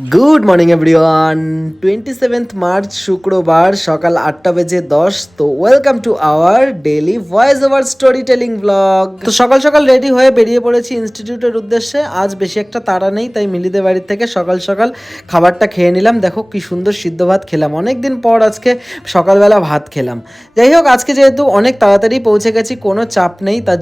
Good morning everyone twenty seventh March শুক্রবার সকাল আটটা বেজে দশ। তো welcome to our daily voice over story telling blog তো সকাল সকাল রেডি হয়ে বেরিয়ে পড়েছি ইনস্টিটিউটের উদ্দেশ্যে। আজ বেশি একটা তাড়া নেই তাই মিলিদের বাড়ির থেকে সকাল সকাল খাবারটা খেয়ে নিলাম। দেখো কি সুন্দর সিদ্ধ ভাত খেলাম। অনেক দিন পর আজকে সকালবেলা ভাত খেলাম। যাই হোক আজকে যেহেতু অনেক তাড়াতাড়ি পৌঁছে গেছি কোনো চাপ নেই। তার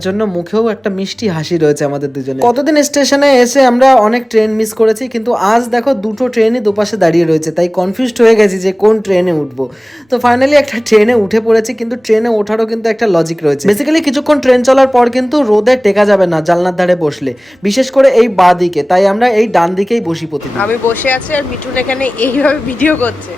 জন্য মুখেও একটা মিষ্টি হাসি রয়েছে আমাদের দুজনে কতদিন স্টেশনে এসে আমরা অনেক ট্রেন মিস করেছি কিন্তু আজ দেখো দুটো ট্রেনই দুপাশে দাঁড়িয়ে রয়েছে, তাই কনফিউজড হয়ে গেছি যে কোন ট্রেনে উঠবো। তো ফাইনালি একটা ট্রেনে উঠে পড়েছি, কিন্তু ট্রেনে ওঠারও কিন্তু একটা লজিক রয়েছে। বেসিক্যালি কিছুক্ষণ ট্রেন চলার পর কিন্তু রোদে টেকা যাবে না জানলার ধারে বসলে, বিশেষ করে এই বা দিকে, তাই আমরা এই ডান দিকেই বসি প্রতিদিন। আমি বসে আছি আর মিঠুন এখানে এইভাবে ভিডিও করছে।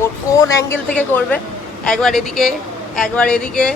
ও কোন অ্যাঙ্গেল থেকে করবে? একবার এদিকে একবার এদিকে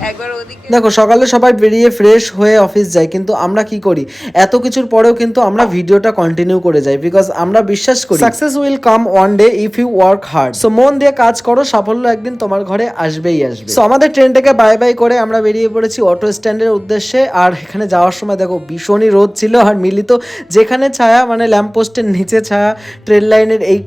একবার ওদিকে দেখো সকালে সবাই বেরিয়ে ফ্রেশ হয়ে অফিস যায় কিন্তু আমরা কি করি? এত কিছুর পরেও কিন্তু আমরা ভিডিওটা কন্টিনিউ করে যাই বিকজ আমরা বিশ্বাস করি success will come one day if you work hard so মন দিয়ে কাজ করো সাফল্য একদিন তোমার ঘরে আসবেই আসবে। সো আমাদের ট্রেনটাকে বাই বাই করে আমরা বেরিয়ে পড়েছি অটো স্ট্যান্ডের উদ্দেশ্যে আর এখানে যাওয়ার সময় দেখো ভীষণই রোদ ছিল আর মিলিত যেখানে ছায়া মানে ল্যাম্প পোস্টের নিচে ছায়া ট্রেন লাইনের এই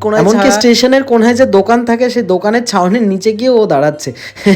কোনায় এমনকি স্টেশনের কোনায় যে দোকান থাকে সেই দোকানের ছাউনির নিচে গিয়ে ও দাঁড়াচ্ছে।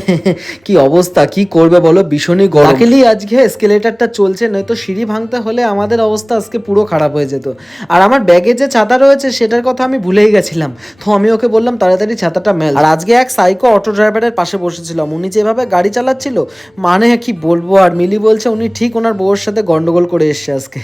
কি অবস্থা কি করবে বলো? ভীষণই গরম। লাকিলি আজকে এসকেলেটারটা চলছে, নয়তো সিঁড়ি ভাঙতে হলে আমাদের অবস্থা আজকে পুরো খারাপ হয়ে যেত। আর আমার ব্যাগে যে ছাতা রয়েছে, সেটার কথা আমি ভুলেই গেছিলাম। তো আমি ওকে বললাম, তাড়াতাড়ি ছাতাটা মেল। আর আজকে এক সাইকো অটো ড্রাইভারের পাশে বসেছিলাম। উনি যেভাবে গাড়ি চালাচ্ছিল মানে কি বলব? আর মিলি বলছে, উনি ঠিক ওনার বউয়ের সাথে গন্ডগোল করে এসছে আজকে।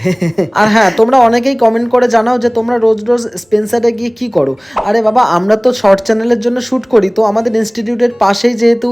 আর হ্যাঁ তোমরা অনেকেই কমেন্ট করে জানাও যে, তোমরা রোজ রোজ স্পেন্সারে গিয়ে কি করো? আরে বাবা, আমরা তো শর্ট চ্যানেলের জন্য শ্যুট করি, তো আমাদের ইনস্টিটিউটের পাশেই যেহেতু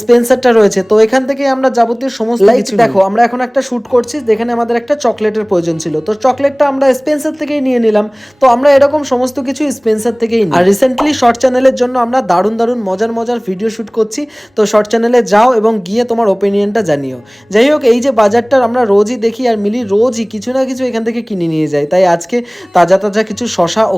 স্পেন্সারটা রয়েছে তো এখান থেকে আমরা যাবতীয় সমস্ত কিছু দেখো আমরা এখন একটা শ্যুট করছি যেখানে আমাদের একটা চকলেটের প্রয়োজন ছিল। তো চকলেটটা আমরা স্পেন্সার থেকেই নিয়ে নিলাম। তো আমরা এরকম সমস্ত কিছু স্পেন্সার থেকেই। আর রিসেন্টলি শর্ট চ্যানেলের জন্য আমরা দারুণ দারুণ মজার মজার ভিডিও শ্যুট করছি। তো শর্ট চ্যানেলে যাও এবং গিয়ে তোমার ওপিনিয়নটা জানিও। যাই হোক এই যে বাজারটার আমরা রোজই দেখি আর মিলি রোজই কিছু না কিছু এখান থেকে কিনে নিয়ে যায়। তাই আজকে তাজা তাজা কিছু শশা ও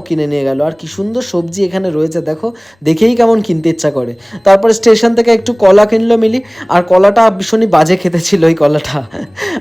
কিনে নিয়ে গেল। আর কি সুন্দর সবজি এখানে রয়েছে দেখো। দেখেই কেমন কিনতে ইচ্ছা করে। তারপর স্টেশন থেকে একটু কলা কিনলো মিলি। আর কলাটা ভীষণই বাজে খেতে ছিল ওই কলাটা।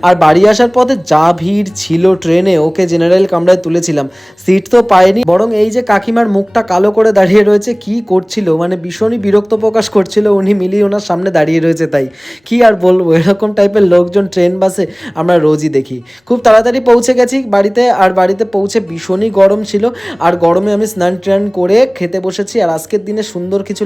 আর বাড়ি আসার পথে যা ভিড় ছিল ট্রেনে ওকে জেনারেল কামরায় তুলেছিলাম। সিট তো পায়নি বরং এই যে কাকিমার মুখটা কালো করে দাঁড়িয়ে রয়েছে কি করছিল? মানে ভীষণই বিরক্ত প্রকাশ করছিল উনি মিলিয়ে ওনার সামনে দাঁড়িয়ে রয়েছে তাই। কি আর বলব এরকম টাইপের লোকজন ট্রেন বাসে আমরা রোজই দেখি। খুব তাড়াতাড়ি পৌঁছে গেছি বাড়িতে আর বাড়িতে পৌঁছে ভীষণই গরম ছিল। আর গরমে আমি স্নান ট্রান করে খেতে বসেছি আর আজকের দিনে সুন্দর কিছু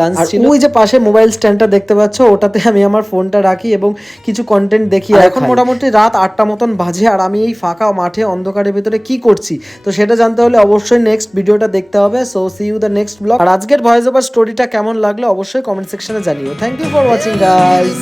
লাঞ্চ ছিল। ওই যে পাশে মোবাইল স্ট্যান্ডটা দেখতে পাচ্ছ ওটাতে আমি আমার ফোনটা রাখি এবং কিছু কন্টেন্ট দেখি। এখন মোটামুটি রাত আটটা মতন বাজে আর আমি এই ফাঁকা মাঠে অন্ধকারের ভিতরে কি করছি? তো সেটা জানতে হলে অবশ্যই নেক্সট ভিডিওটা দেখতে হবে। So see you the next blog আর আজকের ভয়েস ওভার স্টোরিটা কেমন লাগল অবশ্যই কমেন্ট সেকশনে জানিও। Thank you for watching guys